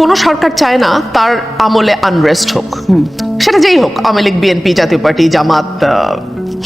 কোনো সরকার চায় না তার আমলে আনরেস্ট হোক। সেটা যেই হোক আওয়ামী লীগ বিএনপি জাতীয় পার্টি জামাত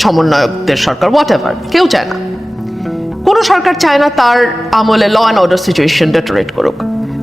সমন্বয়কদের সরকার হোয়াট এভার কেউ চায় না। কোনো সরকার চায় না তার আমলে law and order situation deteriorate করুক।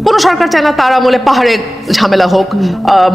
কোনো সরকার চায় না তার আমলে পাহাড়ে ঝামেলা হোক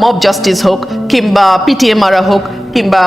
মব জাস্টিস হোক কিংবা পিটিএ মারা হোক কিংবা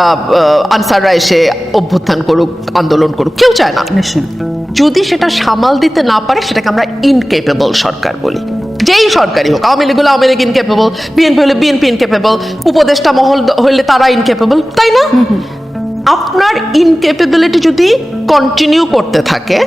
আনসাররা এসে অভ্যুত্থান করুক আন্দোলন করুক কেউ চায় না। যদি সেটা সামাল দিতে না পারে সেটাকে আমরা ইনকেপেবল সরকার বলি। যেই সরকারই হোক আওয়ামী লীগ হলে আওয়ামী লীগ ইনকেপেবল বিএনপি হলে বিএনপি ইনকেপেবল উপদেষ্টা মহল হলে তারা ইনকেপেবল তাই না? আপনার ইনকেপেবিলিটি যদি কন্টিনিউ করতে থাকে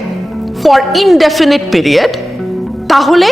ফর ইনডেফিনিট পিরিয়ড তাহলে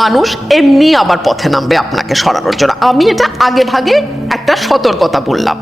মানুষ এমনি আবার পথে নামবে আপনাকে সরানোর জন্য। আমি এটা আগে ভাগে একটা সতর্কতা বললাম।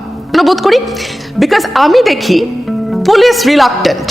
বোধ করি? বিকজ আমি দেখি পুলিশ রিলাক্টেন্ট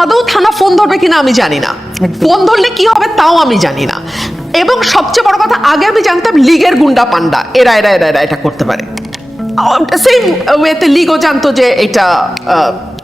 আদৌ থানা ফোন ধরবে কিনা আমি জানি না। ফোন ধরলে কি হবে তাও আমি জানি না। এবং সবচেয়ে বড় কথা, আগে আমি জানতাম লিগের গুন্ডা পান্ডা এরা এরা এরা এরা এটা করতে পারে। সেম ওয়েতে লিগও জানতো যে এটা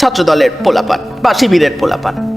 ছাত্রদলের ছাত্র পোলাপান বা শিবিরের পোলাপান।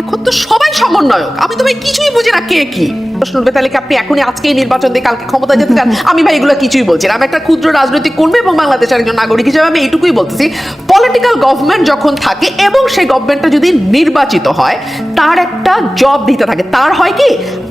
এখন তো সবাই সমন্বয়ক। আমি তো ভাই কিছুই বুঝি না কে কি। প্রশ্ন উঠবে তাহলে কি আপনি এখনই আজকেই নির্বাচন দিয়ে কালকে ক্ষমতা যেতে চান? আমি ভাই এগুলো কিছুই বলছি না। আমি একটা ক্ষুদ্র রাজনৈতিক কর্মী এবং বাংলাদেশের একজন নাগরিক হিসেবে আমি এইটুকুই বলতেছি। পলিটিক্যাল গভর্নমেন্ট যখন থাকে এবং সেই গভর্নমেন্টটা যদি নির্বাচিত হয় তার একটা জব দিতে থাকে। তার হয় কি?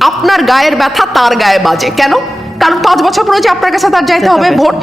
আপনার গায়ের ব্যথা তার গায়ে বাজে। কেন? কারণ পাঁচ বছর পরে যে আপনার কাছে তার যাইতে হবে ভোট।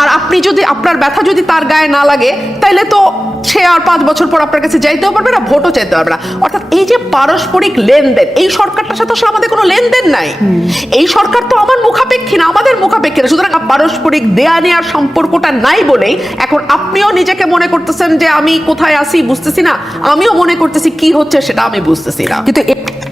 আর আপনি যদি আপনার ব্যথা যদি তার গায়ে না লাগে তাইলে তো সে আর পাঁচ বছর পর আপনার কাছে যাইতেও পারবে না ভোটও চাইতে পারবে না। অর্থাৎ এই যে পারস্পরিক লেনদেন এই সরকারটার সাথে আসলে আমাদের কোনো লেনদেন নাই। এই সরকার তো আমার মুখাপেক্ষী না আমাদের মুখাপেক্ষী না। সুতরাং পারস্পরিক দেয়া নেওয়ার সম্পর্কটা নাই বলেই এখন আপনিও নিজেকে মনে করতেছেন যে আমি কোথায় আছি বুঝতেছি না আমিও মনে করতেছি কি হচ্ছে সেটা আমি বুঝতেছি না। কিন্তু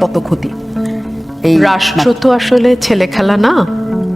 কত ক্ষতি? এই রাষ্ট্র তো আসলে ছেলে খেলা না।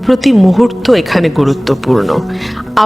প্রতি মুহূর্ত এখানে গুরুত্বপূর্ণ।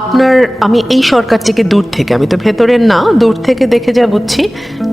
আপনার আমি এই সরকার থেকে দূর থেকে আমি তো ভেতরের না দূর থেকে দেখে যা বুঝছি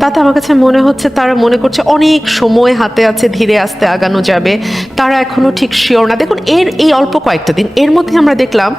তাতে আমার কাছে মনে হচ্ছে তারা মনে করছে অনেক সময় হাতে আছে ধীরে আস্তে আগানো যাবে। তারা এখনও ঠিক শিওর না। দেখুন এর এই অল্প কয়েকটা দিন এর মধ্যে আমরা দেখলাম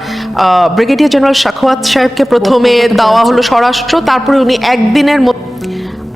ব্রিগেডিয়ার জেনারেল শাখওয়াত সাহেবকে প্রথমে দেওয়া হলো স্বরাষ্ট্র তারপরে উনি একদিনের মধ্যে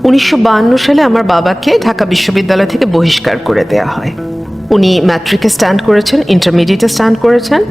উনিশশো সালে আমার বাবাকে ঢাকা বিশ্ববিদ্যালয় থেকে বহিষ্কার করে দেয়া হয়। উনি ম্যাট্রিকে স্ট্যান্ড করেছেন ইন্টারমিডিয়েটে স্ট্যান্ড করেছেন।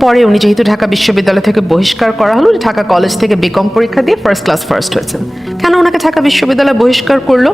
পরে উনি যেহেতু ঢাকা বিশ্ববিদ্যালয় থেকে বহিষ্কার করা হলো ঢাকা কলেজ থেকে বিকম পরীক্ষা দিয়ে ফার্স্ট ক্লাস ফার্স্ট হয়েছেন। কেন ওনাকে ঢাকা বিশ্ববিদ্যালয় বহিষ্কার করল?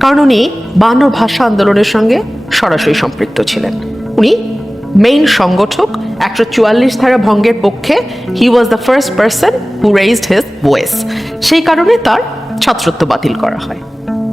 কারণ উনি বায়ান্নর ভাষা আন্দোলনের সঙ্গে সরাসরি সম্পৃক্ত ছিলেন। উনি মেইন সংগঠক, একশো চুয়াল্লিশ ধারা ভঙ্গের পক্ষে he was the first person who raised his voice সেই কারণে তার ছাত্রত্ব বাতিল করা হয়।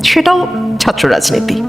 সেটাও ছাত্র রাজনীতি।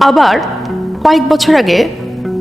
আবার কয়েক বছর আগে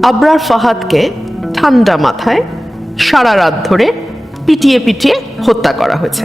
আবরার ফাহাদকে ঠান্ডা মাথায় সারা রাত ধরে পিটিয়ে পিটিয়ে হত্যা করা হয়েছে।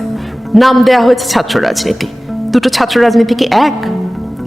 নাম দেয়া হয়েছে ছাত্র রাজনীতি। দুটো ছাত্র রাজনীতি কি এক?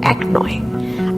এক নয়।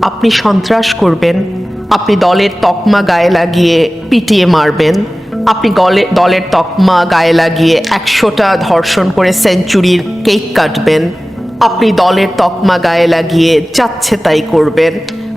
আপনি সন্ত্রাস করবেন, আপনি দলের তকমা গায়ে লাগিয়ে পিটিয়ে মারবেন, আপনি গলে, দলের তকমা গায়ে লাগিয়ে একশোটা ধর্ষণ করে সেঞ্চুরির কেক কাটবেন, আপনি দলের তকমা গায়ে লাগিয়ে যাচ্ছে তাই করবেন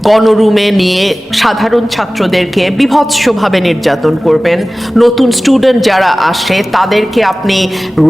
গণরুমে নিয়ে সাধারণ ছাত্রদেরকে বিভৎসভাবে নির্যাতন করবেন। নতুন স্টুডেন্ট যারা আসে, তাদেরকে আপনি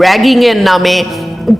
র্যাগিংয়ের নামে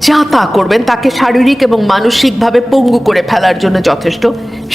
যা তা করবেন। তাকে শারীরিক এবং মানসিকভাবে পঙ্গু করে ফেলার জন্য যথেষ্ট।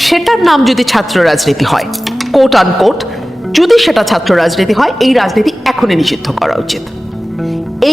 সেটার নাম যদি ছাত্র রাজনীতি হয় কোট আনকোট যদি সেটা ছাত্র রাজনীতি হয়, এই রাজনীতি এখনই নিষিদ্ধ করা উচিত।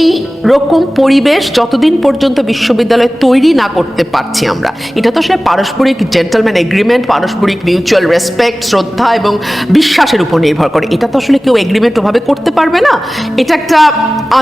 এই রকম পরিবেশ যতদিন পর্যন্ত বিশ্ববিদ্যালয় তৈরি না করতে পারছি আমরা। এটা তো আসলে পারস্পরিক জেন্টলম্যান এগ্রিমেন্ট পারস্পরিক মিউচুয়াল রেসপেক্ট শ্রদ্ধা এবং বিশ্বাসের উপর নির্ভর করে। এটা তো আসলে কেউ এগ্রিমেন্ট ওভাবে করতে পারবে না। এটা একটা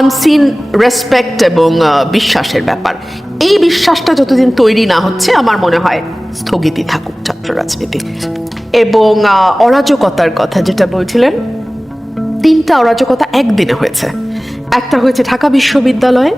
আনসিন রেসপেক্ট এবং বিশ্বাসের ব্যাপার। এই বিশ্বাসটা যতদিন তৈরি না হচ্ছে, আমার মনে হয় স্থগিতই থাকুক ছাত্র রাজনীতি। এবং অরাজকতার কথা যেটা বলছিলেন, তিনটা অরাজকতা একদিনে হয়েছে। একটা হয়েছে ঢাকা বিশ্ববিদ্যালয়ে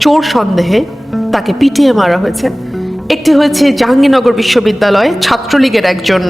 চোর সন্দেহে তাকে পিটিয়ে মারা হয়েছে। একটি হয়েছে জাহাঙ্গীরনগর বিশ্ববিদ্যালয়ে ছাত্রলীগের একজন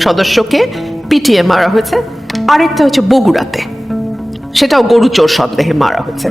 সদস্যকে পিটিয়ে মারা হয়েছে। আরেকটা হচ্ছে বগুড়াতে সেটাও গরু চোর সন্দেহে মারা হয়েছে।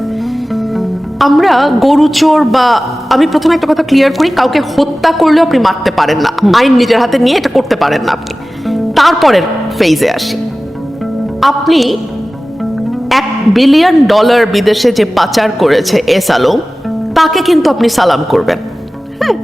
আমরা গরু চোর বা আমি প্রথমে একটা কথা ক্লিয়ার করি কাউকে হত্যা করলেও আপনি মারতে পারেন না। আইন নিজের হাতে নিয়ে এটা করতে পারেন না আপনি। তারপরের ফেজে আসি। আপনি এক বিলিয়ন ডলার বিদেশে যে পাচার করেছে এস আলম, তাকে কিন্তু আপনি সালাম করবেন। হ্যাঁ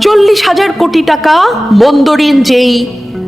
চল্লিশ হাজার কোটি টাকা মন্দরিন যেই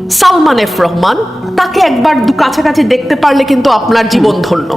সালমান এফ রহমান, তাকে একবার কাছাকাছি দেখতে পারলে কিন্তু আপনার জীবন ধন্য।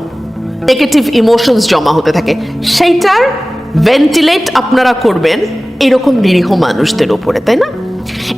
নেগেটিভ ইমোশনস জমা হতে থাকে। সেইটার ভেন্টিলেট আপনারা করবেন এরকম নিরীহ মানুষদের উপরে, তাই না?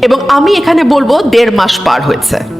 এবং আমি এখানে বলব, দেড় মাস পার হয়েছে।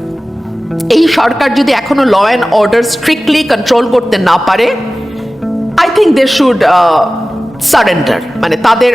এই সরকার যদি এখনও law and order strictly control করতে না পারে I think they should surrender মানে তাদের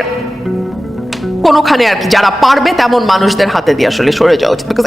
কোনোখানে আর কি, যারা পারবে তেমন মানুষদের হাতে দিয়ে আসলে সরে যাওয়া উচিত। বিকজ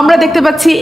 আমরা দেখতে পাচ্ছি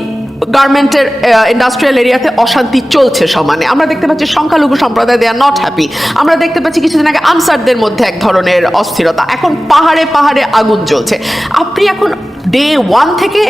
গার্মেন্টের ইন্ডাস্ট্রিয়াল এরিয়াতে অশান্তি চলছে সমানে। আমরা দেখতে পাচ্ছি সংখ্যালঘু সম্প্রদায় দে আর নট হ্যাপি আমরা দেখতে পাচ্ছি কিছুদিন আগে আনসারদের মধ্যে এক ধরনের অস্থিরতা। এখন পাহাড়ে পাহাড়ে আগুন জ্বলছে। আপনি এখন ডে ওয়ান থেকে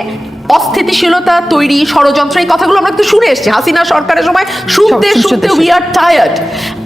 অস্থিতিশীলতা তৈরি ষড়যন্ত্র এই কথাগুলো আমরা কিন্তু শুনে এসেছি। হাসিনা সরকারের সময় শুনতে শুনতে উই আর টায়ার্ড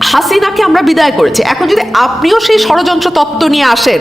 হাসিনাকে আমরা বিদায় করেছি। এখন যদি আপনিও সেই ষড়যন্ত্র তত্ত্ব নিয়ে আসেন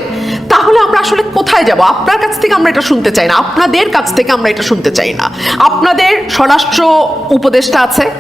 তাহলে আমরা আসলে কোথায় যাব? আপনার কাছ থেকে আমরা এটা শুনতে চাই না। আপনাদের কাছ থেকে আমরা এটা শুনতে চাই না। আপনাদের স্বরাষ্ট্র উপদেষ্টা আছে।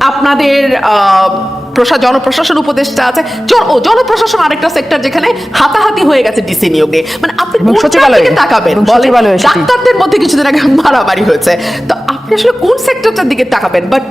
আপনাদের আহ, প্রশা জনপ্রশাসন উপদেষ্টা আছে। ও জনপ্রশাসন আরেকটা সেক্টর যেখানে হাতাহাতি হয়ে গেছে ডিসি নিয়োগে। মানে আপনি সচিবালয়ে। তাকাবেন? ডাক্তারদের মধ্যে কিছুদিন আগে মারামারি হয়েছে। তো আপনি আসলে কোন সেক্টরটার দিকে তাকাবেন? বাট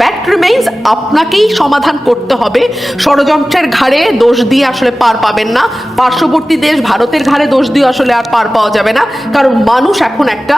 ফ্যাক্ট রিমেইনস আপনাকেই সমাধান করতে হবে। ষড়যন্ত্রের ঘাড়ে দোষ দিয়ে আসলে পার পাবেন না। পার্শ্ববর্তী দেশ ভারতের ঘাড়ে দোষ দিয়ে আসলে আর পার পাওয়া যাবে না। কারণ মানুষ এখন একটা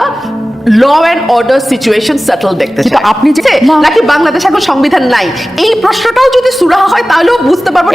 law and order situation settle দেখতে কিন্তু আপনি যে-। নাকি বাংলাদেশ এখন সংবিধান নাই। এই প্রশ্নটাও যদি সুরাহা হয় তাহলেও বুঝতে পারব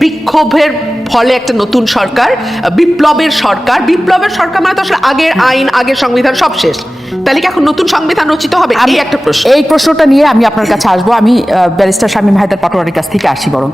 বিক্ষোভের ফলে একটা নতুন সরকার বিপ্লবের সরকার। বিপ্লবের সরকার মানে তো আসলে আগের আইন আগের সংবিধান সব শেষ। তাহলে কি এখন নতুন সংবিধান রচিত হবে? এই একটা প্রশ্ন। এই প্রশ্নটা নিয়ে আমি আপনার কাছে আসব। আমি ব্যারিস্টার শামীম হায়দার পাটোয়ারির কাছ থেকে আসি বরং।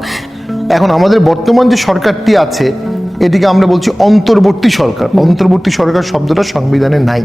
এখন আমাদের বর্তমান যে সরকারটি আছে এটিকে আমরা বলছি অন্তর্বর্তী সরকার। অন্তর্বর্তী সরকার শব্দটা সংবিধানে নাই।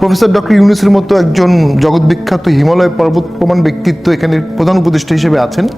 প্রফেসর ডক্টর ইউনুসের মতো একজন জগৎবিখ্যাত হিমালয় পর্বত প্রমাণ ব্যক্তিত্ব এখানে প্রধান উপদেষ্টা হিসেবে আছেন।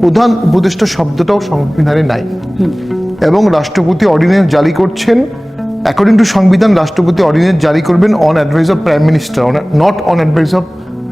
প্রধান উপদেষ্টা শব্দটাও সংবিধানে নাই। এবং রাষ্ট্রপতি অর্ডিন্যান্স জারি করছেন। অ্যাকর্ডিং টু সংবিধান রাষ্ট্রপতি অর্ডিন্যান্স জারি করবেন on advice of prime minister not on advice of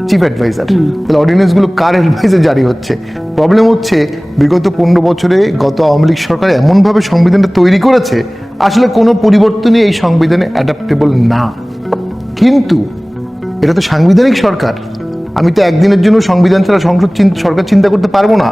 chief adviser তাহলে অর্ডিন্যান্সগুলো কার অ্যাডভাইসে জারি হচ্ছে? প্রবলেম হচ্ছে বিগত পনেরো বছরে গত আওয়ামী লীগ সরকার এমনভাবে সংবিধানটা তৈরি করেছে আসলে কোনো পরিবর্তনই এই সংবিধানে অ্যাডাপ্টেবল না। কিন্তু এটা তো সাংবিধানিক সরকার। আমি তো একদিনের জন্য সংবিধান ছাড়া সংসদ সরকার চিন্তা করতে পারব না।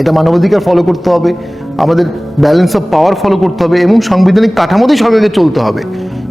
এটা মানবাধিকার ফলো করতে হবে আমাদের ব্যালেন্স অফ পাওয়ার ফলো করতে হবে এবং সাংবিধানিক কাঠামোতেই সরকারকে চলতে হবে।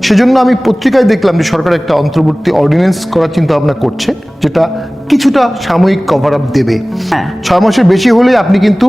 সেজন্য আমি পত্রিকায় দেখলাম যে সরকার একটা অন্তর্বর্তী অর্ডিন্যান্স করার চিন্তা ভাবনা করছে যেটা কিছুটা সাময়িক কভার আপ দেবে। হ্যাঁ। ছয় মাসের বেশি হলে আপনি কিন্তু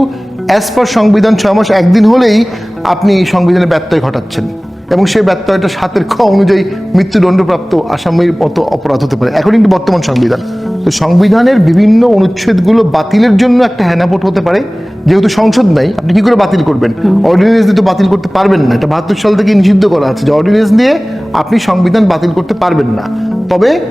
অ্যাজ পার সংবিধান ছয় মাস একদিন হলেই আপনি সংবিধানে ব্যত্যয় ঘটাচ্ছেন। এবং সেই ব্যত্যয়টা সাতের খ অনুযায়ী মৃত্যুদণ্ডপ্রাপ্ত আসামির মতো অপরাধ হতে পারে। অ্যাকর্ডিং টু বর্তমান সংবিধান। তো সংবিধানের বিভিন্ন অনুচ্ছেদগুলো বাতিলের জন্য একটা হ্যানাপোট হতে পারে। যেহেতু সংসদ নাই আপনি কি করে বাতিল করবেন? অর্ডিন্যান্স দিয়ে তো বাতিল করতে পারবেন না। এটা বাহাত্তর সাল থেকে নিষিদ্ধ করা আছে। যে অর্ডিন্যান্স দিয়ে আপনি সংবিধান বাতিল করতে পারবেন না। তবে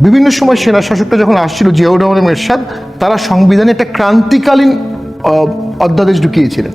বিভিন্ন সময় সেনা শাসকটা যখন আসছিল জিয়াউর রহমান এরশাদ তারা সংবিধানে একটা ক্রান্তিকালীন আহ, অধ্যাদেশ ঢুকিয়েছিলেন।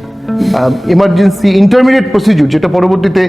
ইমার্জেন্সি ইন্টারমিডিয়েট প্রসিডিউর যেটা পরবর্তীতে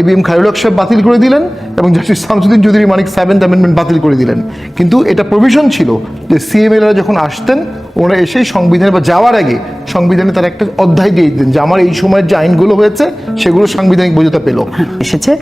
এ বি এম খায়রুল সাহেব বাতিল করে দিলেন এবং justice Shamsuddin Chowdhury Manik seventh amendment বাতিল করে দিলেন। কিন্তু এটা প্রভিশন ছিল যে সিএমএলরা যখন আসতেন, ওরা এসেই সংবিধানে বা যাওয়ার আগে সংবিধানে তারা একটা অধ্যায় দিয়ে দিতেন যে আমার এই সময়ের যে আইনগুলো হয়েছে, সেগুলো সাংবিধানিক বৈধতা পেল। এসেছে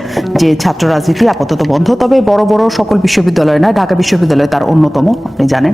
যে ছাত্র রাজনীতি আপাতত বন্ধ, তবে বড় বড় সকল বিশ্ববিদ্যালয় না, ঢাকা বিশ্ববিদ্যালয় তার অন্যতম, আপনি জানেন,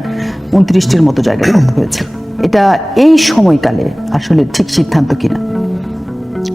উনত্রিশটির মতো জায়গায় হয়েছে। এটা এই সময়কালে আসলে ঠিক সিদ্ধান্ত কিনা?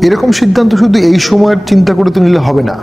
এরকম সিদ্ধান্ত শুধু এই সময়ের চিন্তা করে তো নিলে হবে না।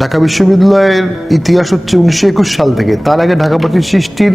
ঢাকা বিশ্ববিদ্যালয়ের ইতিহাস হচ্ছে উনিশশো একুশ সাল থেকে। তার আগে ঢাকাবাসীর সৃষ্টির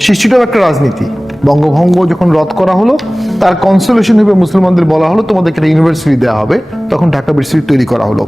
সৃষ্টিটাও একটা রাজনীতি। বঙ্গভঙ্গ যখন রদ করা হলো তার কনসোলেশন হিসেবে মুসলমানদের বলা হলো তোমাদেরকে একটা ইউনিভার্সিটি দেওয়া হবে। তখন ঢাকা বিশ্ববিদ্যালয় তৈরি করা হলো।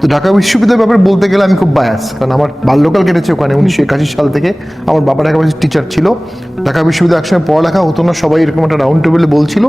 তো ঢাকা বিশ্ববিদ্যালয়ের ব্যাপারে বলতে গেলে আমি খুব বায়াস কারণ আমার বাল্যকাল কেটেছে ওখানে উনিশশো একাশি সাল থেকে। আমার বাবা ঢাকা টিচার ছিল। ঢাকা বিশ্ববিদ্যালয় একসময় পড়ালেখা হতো না সবাই এরকম একটা রাউন্ড টেবিলে বলছিল।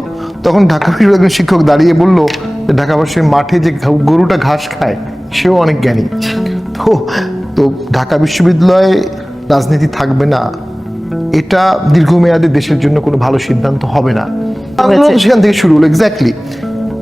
তখন ঢাকা বিশ্ববিদ্যালয়ের শিক্ষক দাঁড়িয়ে বলল যে ঢাকাবাসীর মাঠে যে গরুটা ঘাস খায় সেও অনেক জ্ঞানী। তো তো ঢাকা বিশ্ববিদ্যালয়ে রাজনীতি থাকবে না। এটা দীর্ঘমেয়াদে দেশের জন্য কোনো ভালো সিদ্ধান্ত হবে না। সেখান থেকে শুরু হলো এক্স্যাক্টলি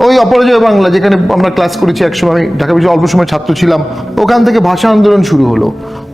ওই অপরাজয় বাংলা, যেখানে আমরা ক্লাস করেছি একসময়, আমি ঢাকা বিশ্ববিদ্যালয়ে অল্প সময় ছাত্র ছিলাম, ওখান থেকে ভাষা আন্দোলন শুরু হলো।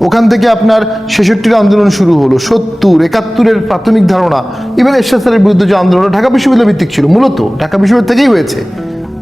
ওখান থেকে আপনার ছেষট্টির আন্দোলন শুরু হলো, সত্তর, একাত্তরের প্রাথমিক ধারণা ইভেন এরশাদ বিরুদ্ধে যে আন্দোলন ঢাকা বিশ্ববিদ্যালয় ভিত্তিক ছিল, মূলত ঢাকা বিশ্ববিদ্যালয় থেকেই হয়েছে।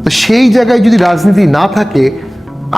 তো সেই জায়গায় যদি রাজনীতি না থাকে,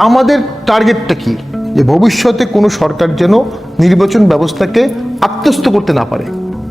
আমাদের টার্গেটটা কি? যে ভবিষ্যতে কোনো সরকার যেন নির্বাচন ব্যবস্থাকে আত্মস্থ করতে না পারে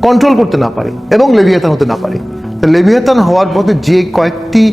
কন্ট্রোল করতে না পারে, এবং লেভিয়াতান হতে না পারে। লেভিয়াতান হওয়ার পথে যে কয়েকটি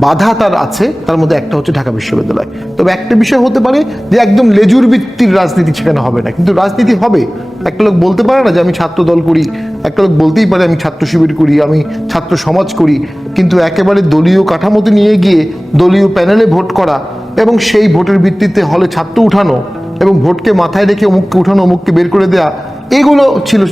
বাধা তার আছে, তার মধ্যে একটা হচ্ছে ঢাকা বিশ্ববিদ্যালয়। তবে একটা বিষয় হতে পারে যে একদম লেজুর ভিত্তির রাজনীতি সেখানে হবে না। কিন্তু রাজনীতি হবে। একটা লোক বলতে পারে না যে আমি ছাত্র দল করি। একটা লোক বলতেই পারে আমি ছাত্র শিবির করি, আমি ছাত্র সমাজ করি। কিন্তু একেবারে দলীয় কাঠামোতে নিয়ে গিয়ে দলীয় প্যানেলে ভোট করা এবং সেই ভোটের ভিত্তিতে হলে ছাত্র উঠানো এবং ভোটকে মাথায় রেখে অমুককে উঠানো, অমুককে বের করে দেওয়া এগুলো ছিল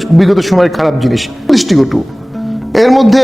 বিগত সময়ের খারাপ জিনিস। দৃষ্টিকটু। এর মধ্যে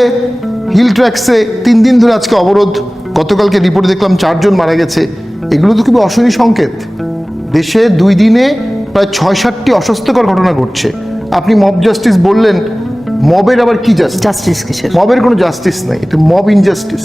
হিল ট্র্যাক্সে তিন দিন ধরে আজকে অবরোধ। গতকালকে রিপোর্ট দেখলাম চারজন মারা গেছে। এগুলো তো খুবই অশনি সংকেত। দেশে দুই দিনে প্রায় ছয় সাতটি অস্বাস্থ্যকর ঘটনা ঘটছে। আপনি মব জাস্টিস বললেন মবের আবার কি জাস্টিস? মবের কোনো জাস্টিস নাই এটা মব ইনজাস্টিস।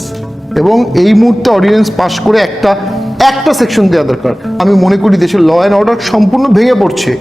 এবং এই মুহূর্তে অর্ডিন্যান্স পাশ করে একটা একটা সেকশন দেওয়া দরকার। আমি মনে করি দেশের ল অ্যান্ড অর্ডার সম্পূর্ণ ভেঙে পড়ছে।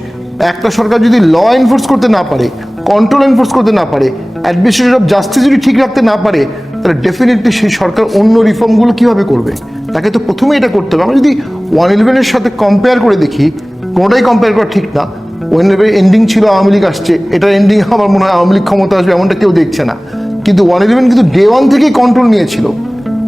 একটা সরকার যদি ল এনফোর্স করতে না পারে কন্ট্রোল এনফোর্স করতে না পারে অ্যাডমিনিস্ট্রেশন অফ জাস্টিস যদি ঠিক রাখতে না পারে, তাহলে ডেফিনেটলি সেই সরকার অন্য রিফর্মগুলো কীভাবে করবে? তাকে তো প্রথমে এটা করতে হবে। আমরা যদি ওয়ান ইলেভেনের সাথে কম্পেয়ার করে দেখি, কোনোটাই কম্পেয়ার করা ঠিক না। ওয়ান ইলেভেন এন্ডিং ছিল, আওয়ামী লীগ আসছে। এটা এন্ডিং আমার মনে হয় আওয়ামী লীগ ক্ষমতা আসবে, এমনটা কেউ দেখছে না। কিন্তু ওয়ান ইলেভেন কিন্তু ডে ওয়ান থেকেই কন্ট্রোল নিয়েছিল।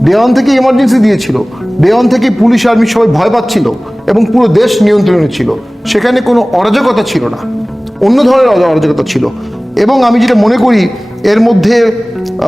ডে ওয়ান থেকে ইমার্জেন্সি দিয়েছিল। ডে ওয়ান থেকে পুলিশ আর্মি সবাই ভয় পাচ্ছিল এবং পুরো দেশ নিয়ন্ত্রণে ছিল। সেখানে কোনো অরাজকতা ছিল না। অন্য ধরনের অরা- অরাজকতা ছিল। এবং আমি যেটা মনে করি, এর মধ্যে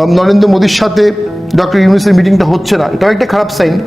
নরেন্দ্র মোদীর সাথে ডক্টর ইউনুসের মিটিংটা হচ্ছে না। এটাও একটা খারাপ সাইন।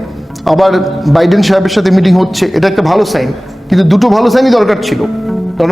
আবার বাইডেন সাহেবের সাথে মিটিং হচ্ছে, এটা একটা ভালো সাইন। কিন্তু দুটো ভালো সাইনই দরকার ছিল।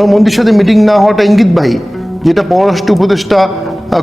মোদীর সাথে মিটিং না হওয়াটা ইঙ্গিতবাহী যেটা পররাষ্ট্র উপদেষ্টা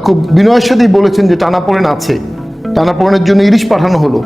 খুব বিনয়ের সাথেই বলেছেন যে টানাপোড়েন আছে। টানাপোড়েনের জন্য ইলিশ পাঠানো হলো।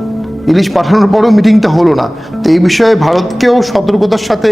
ইলিশ পাঠানোর পরেও মিটিংটা হলো না। তো এই বিষয়ে ভারতকেও সতর্কতার সাথে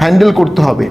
হ্যান্ডেল করতে হবে।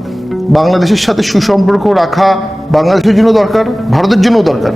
বাংলাদেশের সাথে সুসম্পর্ক রাখা বাংলাদেশের জন্য দরকার, ভারতের জন্যও দরকার।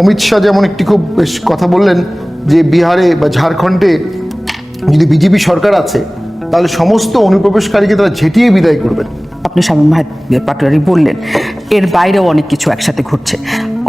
অমিত শাহ যেমন একটি খুব বেশ কথা বললেন যে বিহারে বা ঝাড়খণ্ডে যদি বিজেপি সরকার আছে, তাহলে সমস্ত অনুপ্রবেশকারীকে তারা ঝেঁটিয়ে বিদায় করবেন। আপনি স্বামী মাহেদ পাটোয়ারি বললেন, এর বাইরেও অনেক কিছু একসাথে ঘটছে।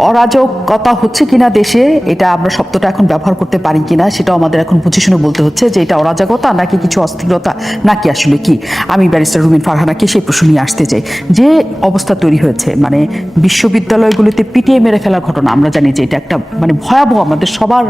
অরাজকতা হচ্ছে কিনা দেশে, এটা আমরা শব্দটা এখন ব্যবহার করতে পারি কিনা, সেটাও আমাদের এখন বুঝে শুনে বলতে হচ্ছে যে এটা অরাজকতা নাকি কিছু অস্থিরতা, নাকি আসলে কি? আমি ব্যারিস্টার রুমিন ফারহানাকে সেই প্রশ্ন নিয়ে আসতে চাই। যে অবস্থা তৈরি হয়েছে মানে বিশ্ববিদ্যালয়গুলিতে পিটিয়ে মেরে ফেলার ঘটনা, আমরা জানি যে এটা একটা মানে ভয়াবহ আমাদের সবার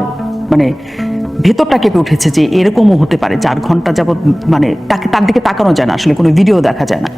মানে ভেতরটা কেঁপে উঠেছে যে এরকমও হতে পারে, চার ঘণ্টা যাবত মানে তাকে তার দিকে তাকানো যায় না, আসলে কোনো ভিডিও দেখা যায় না।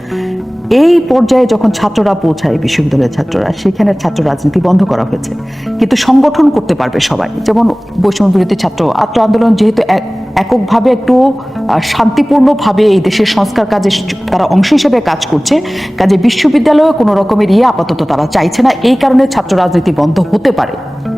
এই পর্যায়ে যখন ছাত্ররা পৌঁছায়, বিশ্ববিদ্যালয়ের ছাত্ররা, সেখানে ছাত্র রাজনীতি বন্ধ করা হয়েছে। কিন্তু সংগঠন করতে পারবে সবাই। যেমন বৈষম্য বিরোধী ছাত্র আত্ম আন্দোলন যেহেতু এক- এককভাবে একটু শান্তিপূর্ণভাবে এই দেশের সংস্কার কাজে তারা অংশ হিসেবে কাজ করছে, কাজে বিশ্ববিদ্যালয়ে কোনো রকমের ইয়ে আপাতত তারা চাইছে না। এই কারণে ছাত্র রাজনীতি বন্ধ হতে পারে।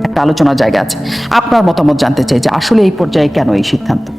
একটা আলোচনার জায়গা আছে। আপনার মতামত জানতে চাই যে আসলে এই পর্যায়ে কেন এই সিদ্ধান্ত?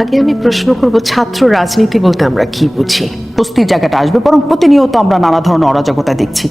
আগে আমি প্রশ্ন করব, ছাত্র রাজনীতি বলতে আমরা কি বুঝি? স্বস্তির জায়গাটা আসবে, বরং প্রতিনিয়ত আমরা নানা ধরনের অরাজকতা দেখছি।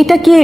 এটা কি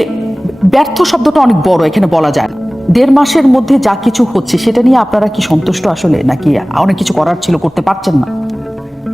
ব্যর্থ শব্দটা অনেক বড়, এখানে বলা যায়। দেড় মাসের মধ্যে যা কিছু হচ্ছে, সেটা নিয়ে আপনারা কি সন্তুষ্ট আসলে? নাকি অনেক কিছু করার ছিল, করতে পারছেন না?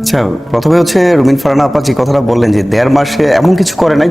আচ্ছা প্রথমে হচ্ছে রুমিন ফারানা আপা যে কথাটা বললেন যে দেড় মাসে এমন কিছু করে নাই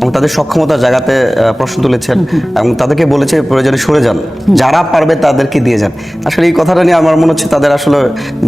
এবং তাদের সক্ষমতা জায়গাতে প্রশ্ন তুলেছেন এবং তাদেরকে বলেছে প্রয়োজনে সরে যান। যারা পারবে তাদেরকে দিয়ে যান। আসলে এই কথাটা নিয়ে আমার মনে হচ্ছে তাদের আসলে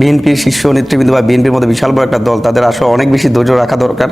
বিএনপির শীর্ষ নেতৃবৃন্দ বা বিএনপির মধ্যে বিশাল বড় একটা দল, তাদের আসলে অনেক বেশি ধৈর্য রাখা দরকার।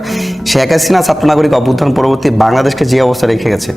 শেখ হাসিনা ছাত্র নাগরিক অভ্যুত্থান পরবর্তী বাংলাদেশকে যে অবস্থা রেখে গেছে,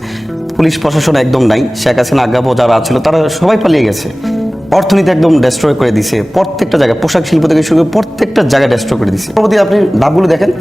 পুলিশ প্রশাসন একদম নাই। শেখ হাসিনা আজ্ঞাবহ যারা ছিল, তারা সবাই পালিয়ে গেছে। অর্থনীতি একদম ডেস্ট্রয় করে দিছে। প্রত্যেকটা জায়গায় পোশাক শিল্প থেকে শুরু করে প্রত্যেকটা জায়গায় ডেস্ট্রয় করে দিছে। পরবর্তী আপনি লাভগুলো দেখেন,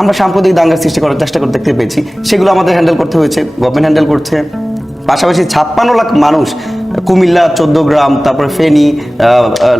আমরা সাম্প্রতিক দাঙ্গার সৃষ্টি করার চেষ্টা করে দেখতে পেয়েছি। সেগুলো আমাদের হ্যান্ডেল করতে হয়েছে গভর্নমেন্ট হ্যান্ডেল করছে। পাশাপাশি ছাপ্পান্ন লাখ মানুষ কুমিল্লা চোদ্দ গ্রাম তারপরে ফেনী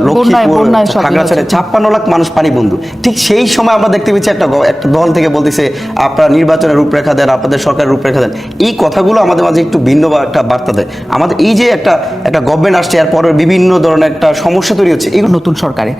লক্ষ্মীপুর খাগড়াছড়ি ছাপ্পান্ন লাখ মানুষ পানি বন্ধু। ঠিক সেই সময় আমরা দেখতে পেয়েছি একটা একটা দল থেকে বলতেছে আপনারা নির্বাচনের রূপরেখা দেন আপনাদের সরকারের রূপরেখা দেন। এই কথাগুলো আমাদের মাঝে একটু ভিন্ন একটা বার্তা দেয়। আমাদের এই যে একটা একটা গভর্নমেন্ট আসছে এর পরে বিভিন্ন ধরনের একটা সমস্যা তৈরি হচ্ছে এগুলো নতুন সরকারে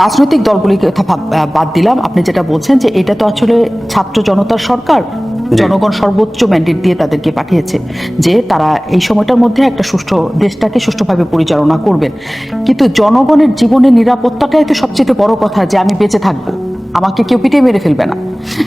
রাজনৈতিক দলগুলিকে কথা বাদ দিলাম। আপনি যেটা বলছেন যে এটা তো আসলে ছাত্র জনতার সরকার জনগণ সর্বোচ্চ ম্যান্ডেট দিয়ে তাদেরকে পাঠিয়েছে যে তারা এই সময়টার মধ্যে একটা সুষ্ঠু দেশটাকে সুষ্ঠুভাবে পরিচালনা করবেন। কিন্তু জনগণের জীবনের নিরাপত্তাটাই তো সবচেয়ে বড় কথা যে আমি বেঁচে থাকব। আমাকে কেউ পিটিয়ে মেরে ফেলবে না।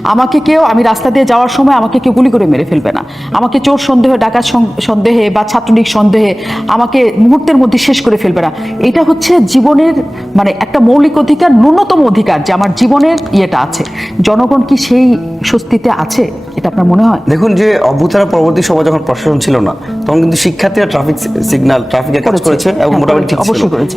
আমাকে কেউ, আমি রাস্তা দিয়ে যাওয়ার সময় আমাকে কেউ গুলি করে মেরে ফেলবে না। আমাকে চোর সন্দেহ, ডাকাত সন্দেহে বা ছাত্রলীগ সন্দেহে আমাকে মুহূর্তের মধ্যে শেষ করে ফেলবে না। এটা হচ্ছে জীবনের মানে একটা মৌলিক অধিকার, ন্যূনতম অধিকার যে আমার জীবনের ইয়েটা আছে। জনগণ কি সেই স্বস্তিতে আছে? এটা আপনার মনে হয়? দেখুন যে অভ্যুত্থানের পরবর্তী সময় যখন প্রশাসন ছিল না তখন কিন্তু শিক্ষার্থীরা ট্রাফিক সিগন্যাল ট্রাফিকের কাজ করেছে। এবং হ্যাঁ, মোটামুটি ঠিক ছিল। অবশ্যই করেছে,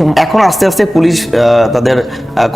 হ্যাঁ। এখন আস্তে আস্তে পুলিশ তাদের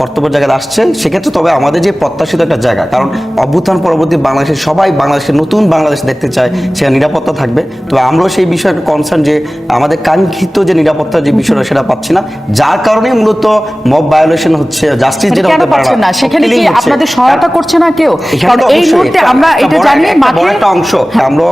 কর্তব্যের জায়গায় আসছে। সেক্ষেত্রে তবে আমাদের যে প্রত্যাশিত একটা জায়গা কারণ অভ্যুত্থান পরবর্তী বাংলাদেশে সবাই বাংলাদেশের নতুন বাংলাদেশ দেখতে চায় সেটা নিরাপত্তা থাকবে। তবে আমরাও সেই বিষয়ে কনসার্ন যে আমাদের কাঙ্ক্ষিত যে নিরাপত্তার যে বিষয়টা সেটা পাচ্ছি না। যার কারণে মূলত মব ভায়োলেশন হচ্ছে জাস্টিস মানে যেটা হতে পারে না সেখানে কি আপনাদের সহায়তা করছে না কেউ? কারণ এই মুহূর্তে আমরা এটা জানি বড় একটা অংশ আমরা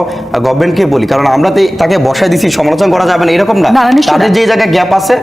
গভর্নমেন্টকে বলি কারণ আমরা তাকে বসায় দিছি সমালোচনা করা যাবে না এরকম না। তাদের যে জায়গায় গ্যাপ আছে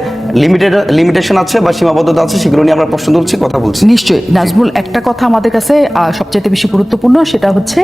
লিমিটেড লিমিটেশন আছে বা সীমাবদ্ধতা আছে সেগুলো নিয়ে আমরা প্রশ্ন তুলছি কথা বলছি। নিশ্চয়ই। নাজমুল একটা কথা আমাদের কাছে সবচেয়ে বেশি গুরুত্বপূর্ণ সেটা হচ্ছে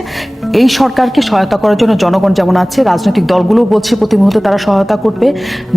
এই সরকারকে সহায়তা করার জন্য জনগণ যেমন আছে রাজনৈতিক দলগুলো বলছে প্রতি মুহূর্তে তারা সহায়তা করবে।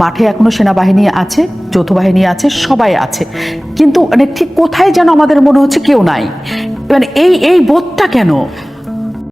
মাঠে এখনও সেনাবাহিনী আছে যৌথ বাহিনী আছে সবাই আছে। কিন্তু মানে ঠিক কোথায় যেন আমাদের মনে হচ্ছে কেউ নাই। মানে এই এই বোধটা কেন?